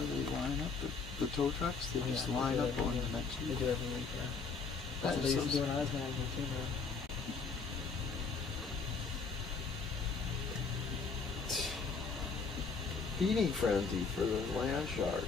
see where they line up the, the tow trucks? They yeah, just they line up on week. the next They week. do every week, yeah. That's what they used to so do when I was managing too, man. Feeding frenzy for the land sharks.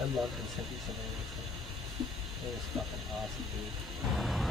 I love the City Scenarios. It was fucking awesome, dude.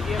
Maybe a